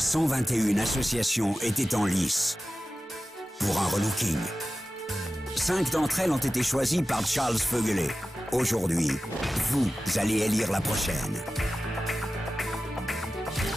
121 associations étaient en lice pour un relooking. Cinq d'entre elles ont été choisies par Charles Feugelet. Aujourd'hui, vous allez élire la prochaine.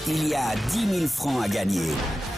Il y a 10 000 francs à gagner,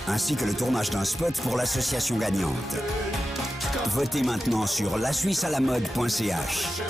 ainsi que le tournage d'un spot pour l'association gagnante. Votez maintenant sur lasuissealamode.ch.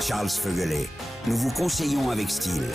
Charles Feugelet, nous vous conseillons avec style,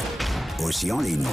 aussi en ligne.